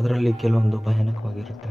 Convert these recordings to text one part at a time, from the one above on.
ಅದರಲ್ಲಿ ಕೆಲವೊಂದು ಭಯಾನಕವಾಗಿರುತ್ತೆ.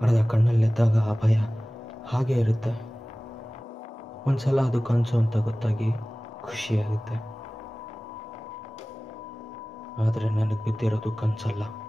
ಅರ್ಧ ಕಣ್ಣಲ್ಲಿದ್ದಾಗ ಆ ಭಯ ಹಾಗೇ ಇರುತ್ತೆ. ಒಂದ್ಸಲ ಅದು ಕನಸು ಅಂತ ಗೊತ್ತಾಗಿ ಖುಷಿಯಾಗುತ್ತೆ. ಆದರೆ ನನಗೆ ಬಿದ್ದಿರೋದು ಕನಸಲ್ಲ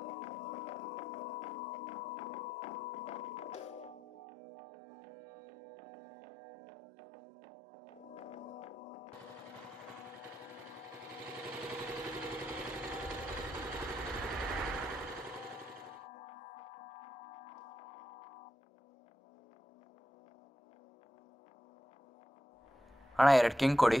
ಅಣ್ಣ ಎರಡು ಕಿಂಗ್ ಕೊಡಿ.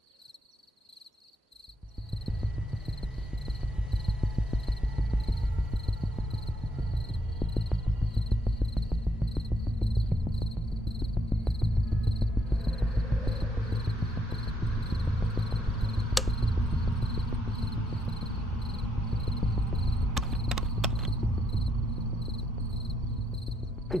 Yeah.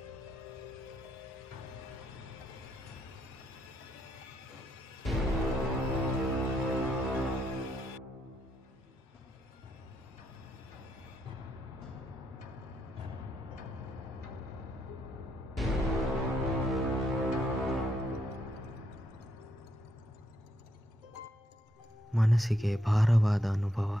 ಮನಸ್ಸಿಗೆ ಭಾರವಾದ ಅನುಭವ.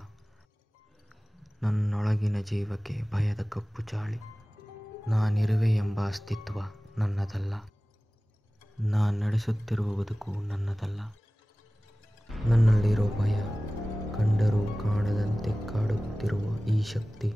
ನನ್ನೊಳಗಿನ ಜೀವಕ್ಕೆ ಭಯದ ಕಪ್ಪು ಚಾಳಿ. ನಾನಿರುವೆ ಎಂಬ ಅಸ್ತಿತ್ವ ನನ್ನದಲ್ಲ. ನಾನು ನಡೆಸುತ್ತಿರುವ ನನ್ನದಲ್ಲ. ನನ್ನಲ್ಲಿರೋ ಭಯ ಕಂಡರೂ ಕಾಣದಂತೆ ಕಾಡುತ್ತಿರುವ ಈ ಶಕ್ತಿ.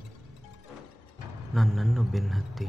ನನ್ನನ್ನು ಬೆನ್ನತ್ತಿ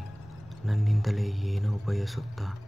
ನನ್ನಿಂದಲೇ ಏನೋ ಬಯಸುತ್ತಾ,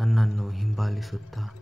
ನನ್ನನ್ನು ಹಿಂಬಾಲಿಸುತ್ತಾ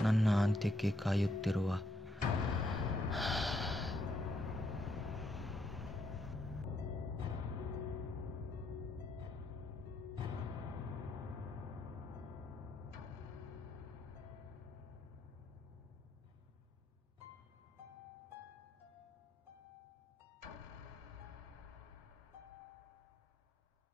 ನನ್ನ ಅಂತ್ಯಕ್ಕೆ ಕಾಯುತ್ತಿರುವ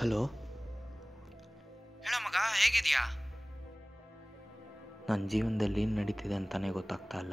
ಹಲೋ? ಹೇಳೋ ಮಗ ಹೇಗಿದ್ಯಾ? ನನ್ನ ಜೀವನದಲ್ಲಿ ಏನು ನಡೀತಿದೆ ಅಂತಾನೆ ಗೊತ್ತಾಗ್ತಾ ಇಲ್ಲ.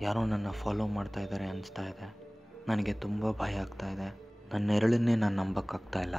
ಯಾರೋ ನನ್ನ ಫಾಲೋ ಮಾಡ್ತಾ ಇದ್ದಾರೆ ಅನಿಸ್ತಾ ಇದೆ. ನನಗೆ ತುಂಬ ಭಯ ಆಗ್ತಾ ಇದೆ. ನನ್ನ ನೆರಳನ್ನೇ ನಾನು ನಂಬಕ್ಕಾಗ್ತಾ ಇಲ್ಲ.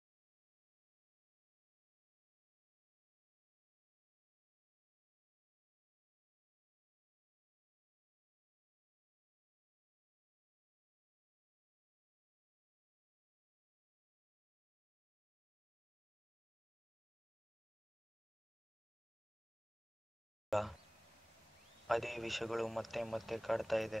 ಅದೇ ವಿಷಯಗಳು ಮತ್ತೆ ಮತ್ತೆ ಕಾಡ್ತಾ ಇದೆ.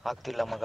ಆಗ್ತಿಲ್ಲ ಮಗ.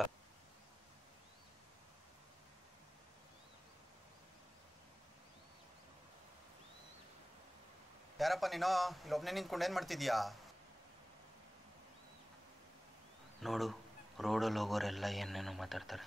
ಯಾರಪ್ಪ ನೀನು? ಇಲ್ಲಿ ಒಬ್ಬನೇ ನಿಂತ್ಕೊಂಡು ಏನ್ ಮಾಡ್ತಿದ್ಯಾ? ನೋಡು ರೋಡಲ್ಲಿ ಹೋಗೋರೆಲ್ಲ ಏನೇನೋ ಮಾತಾಡ್ತಾರೆ.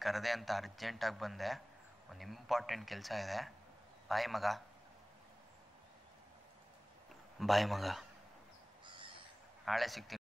ಕರೆದೆ ಅಂತ ಅರ್ಜೆಂಟಾಗಿ ಬಂದೆ. ಒಂದು ಇಂಪಾರ್ಟೆಂಟ್ ಕೆಲಸ ಇದೆ. ಬಾಯ್ ಮಗ. ಬಾಯ್ ಮಗ. ನಾಳೆ ಸಿಗ್ತೀನಿ.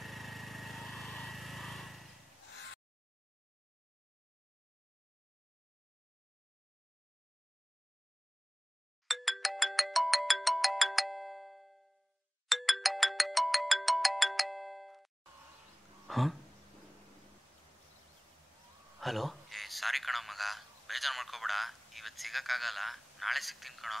ಹಲೋ ಏ ಸಾರಿ ಕಣೋ ಮಗ. ಬೇಜಾರು ಮಾಡ್ಕೋಬೇಡ. ಇವತ್ತು ಸಿಗಕ್ಕಾಗಲ್ಲ. ನಾಳೆ ಸಿಗ್ತೀನಿ ಕಣೋ.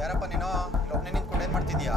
ಯಾರಪ್ಪ ನೀನು? ಇಲ್ಲೊಬ್ಬನೇ ನಿಂತ್ಕೊಂಡು ಏನು ಮಾಡ್ತಿದ್ಯಾ?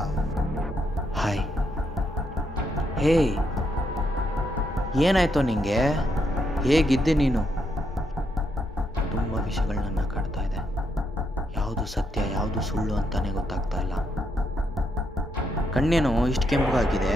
ಹಾಯ್ ಹೇ ಏನಾಯ್ತು ನಿಂಗೆ? ಹೇಗಿದ್ದೆ ನೀನು? ತುಂಬ ವಿಷಯಗಳನ್ನ ಕಾಡ್ತಾ ಇದೆ. ಯಾವುದು ಸತ್ಯ, ಯಾವುದು ಸುಳ್ಳು ಅಂತಾನೆ ಗೊತ್ತಾಗ್ತಾ ಇಲ್ಲ. ಕಣ್ಣೇನು ಇಷ್ಟು ಕೆಂಪಾಗಿದೆ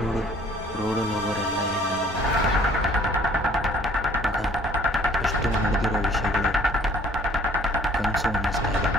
ನೋಡು, ರೋಡಲ್ಲಿ ಹೋಗೋರೆಲ್ಲ ಏನು ಎಷ್ಟು ನಡೆದಿರೋ ವಿಷಯಗಳು ಕನಸು ಅನ್ನಿಸ್ತಾ ಇದೆ.